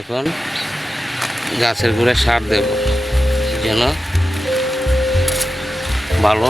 এখন গাছের গুঁড়ে সার দেব, যেন ভালো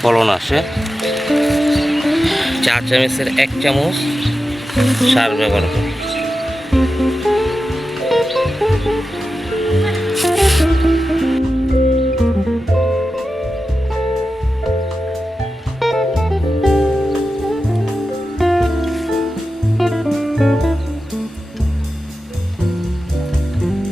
ফলন আসে। চা চামচের এক চামচ সার ব্যবহার করি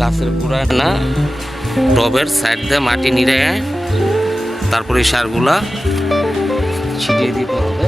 গাছের গুঁড়া না টবের সাইড দিয়ে মাটি নিড়ে তারপরে সারগুলা ছিটিয়ে দিতে হবে।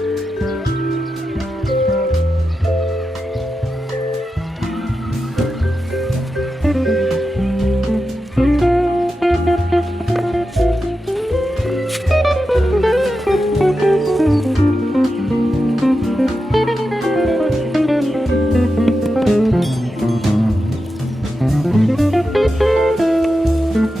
thank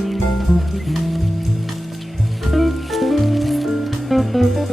you